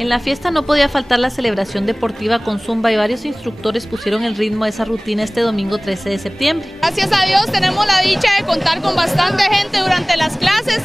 En la fiesta no podía faltar la celebración deportiva con Zumba y varios instructores pusieron el ritmo a esa rutina este domingo 13 de septiembre. Gracias a Dios tenemos la dicha de contar con bastante gente durante las clases.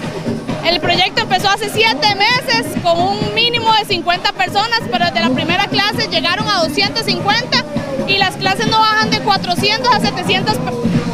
El proyecto empezó hace siete meses con un mínimo de 50 personas, pero desde la primera clase llegaron a 250 y las clases no bajan de 400 a 700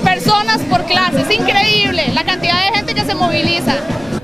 personas por clase. Es increíble la cantidad de gente que se moviliza.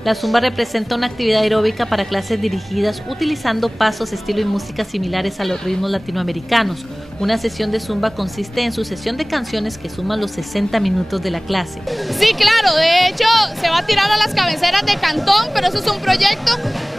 La zumba representa una actividad aeróbica para clases dirigidas utilizando pasos, estilo y música similares a los ritmos latinoamericanos. Una sesión de zumba consiste en sucesión de canciones que suman los 60 minutos de la clase. Sí, claro, de hecho se va a tirar a las cabeceras de Cantón, pero eso es un proyecto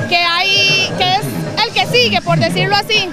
que hay, que es el que sigue, por decirlo así.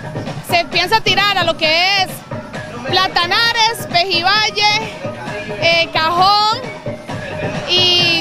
Se piensa tirar a lo que es Platanares, Pejivalle, eh, Cajón,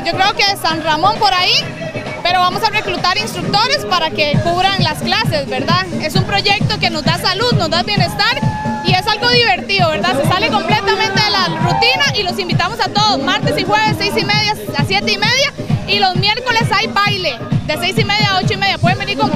yo creo que San Ramón por ahí, pero vamos a reclutar instructores para que cubran las clases, ¿verdad? Es un proyecto que nos da salud, nos da bienestar y es algo divertido, ¿verdad? Se sale completamente de la rutina y los invitamos a todos, martes y jueves, seis y media a siete y media y los miércoles hay baile de seis y media a ocho y media. Pueden venir con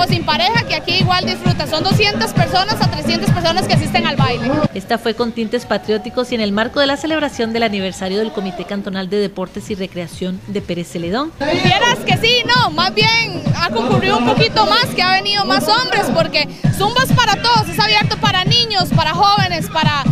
o sin pareja, que aquí igual disfruta. Son 200 personas a 300 personas que asisten al baile. Esta fue con tintes patrióticos y en el marco de la celebración del aniversario del Comité Cantonal de Deportes y Recreación de Pérez Celedón. Vieras que sí, no, más bien ha concurrido un poquito más, que ha venido más hombres, porque Zumba es para todos, es abierto para niños, para jóvenes, para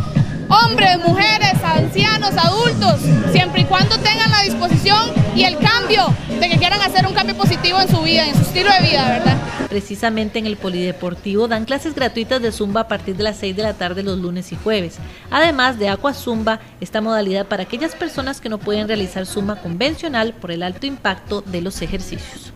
hombres, mujeres, ancianos, adultos, siempre y cuando tengan la disposición y el cambio de que quieran hacer un cambio positivo en su vida, en su estilo de vida, ¿verdad? Precisamente en el Polideportivo dan clases gratuitas de Zumba a partir de las 6 de la tarde los lunes y jueves. Además de Aqua Zumba, esta modalidad para aquellas personas que no pueden realizar Zumba convencional por el alto impacto de los ejercicios.